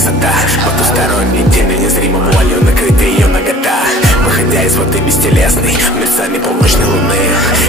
красота. Потусторонний день незримо вуалью накрыта ее нагота. Выходя из воды бестелесной Мерцание полночной луны.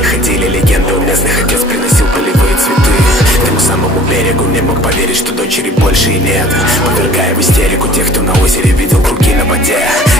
Ходили легенды у местных. Отец приносил полевые цветы. Тому самому берегу не мог поверить, что дочери больше и нет. Повергая в истерику тех, кто на озере видел круги на воде.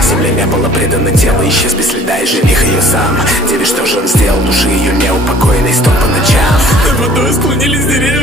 Земля не была предана, тело исчез без следа И жених ее сам. Деве, что же он сделал, души ее неупокоенной Стон по ночам. Над водой склонились деревья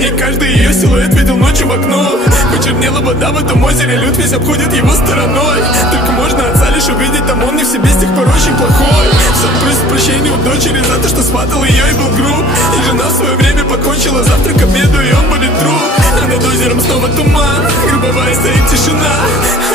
деревни Каждый ее силуэт видел ночью в окно. Почернела вода в этом озере Люд весь обходит его стороной. Только можно отца лишь увидеть Там он не в себе с тех пор очень плохой. Сын просит прощения у дочери За то, что сватал ее и был груб. И жена в свое время покончила Завтра к обеду и он будет труп А над озером снова туман Грубовая стоит тишина.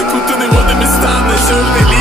Окутанный водами стан На черной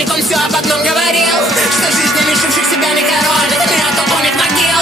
Начальник он все об одном говорил Что жизнь не лишивших себя не король Это мир от могил.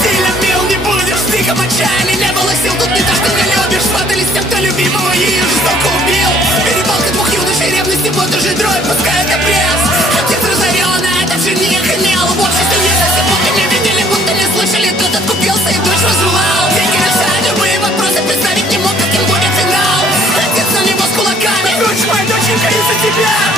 Сильно мил не будешь, тихо мочами Не было сил, тут не то, что не любишь. Смотрелись те, кто любимого ее жестоко убил. Перепалка двух юношей ревности Вот уже дробь, пускай это пресс Отец разоренный, этот жених имел В общей семье а за будто не видели, будто не слышали. Тут откупился и дочь разрывал. Деньги решают любые вопросы Представить не мог, каким будет финал. Отец на него с кулаками. Дочь моя, доченька, из-за тебя.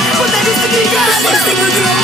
Got it.